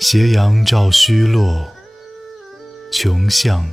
斜阳照虚落，穷巷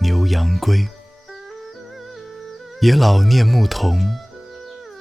牛羊归。野老念牧童，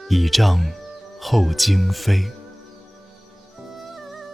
倚杖后惊飞。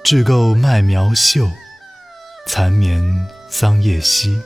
雉构麦苗秀，蚕眠桑叶稀。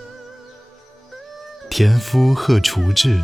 田夫荷锄至，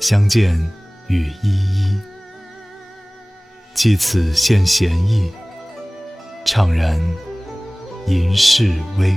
相见语依依。寄此献闲意，怅然。吟世微。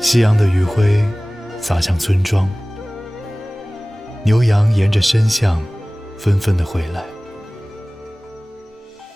夕阳的余晖洒向村庄，牛羊沿着深巷纷纷的回来。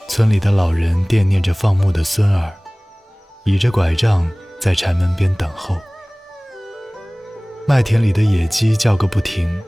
村里的老人惦念着放牧的孙儿，倚着拐杖在柴门边等候。麦田里的野鸡叫个不停，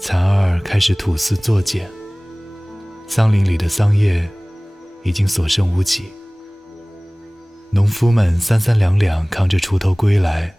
蚕儿开始吐丝作茧。桑林里的桑叶已经所剩无几。农夫们三三两两扛着锄头归来，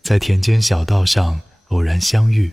在田间小道上偶然相遇，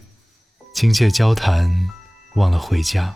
亲切交谈，忘了回家。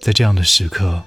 在这样的时刻，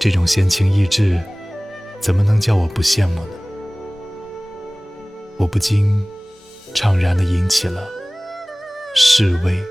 这种闲情逸致，怎么能叫我不羡慕呢？我不禁怅然地引起了《示威》。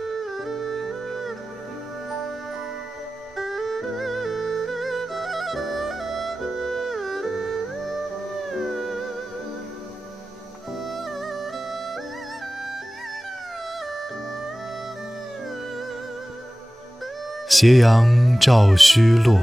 斜阳照虚落，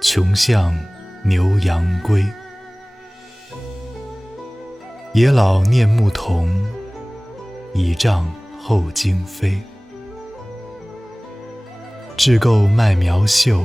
穷巷牛羊归。野老念牧童，倚杖后惊飞。雉构麦苗秀，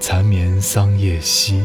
蚕眠桑叶稀。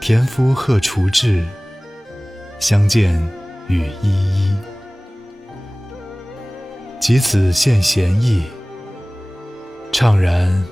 田夫荷锄至，相见语依依。及此献贤意，怅然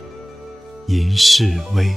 吟世微。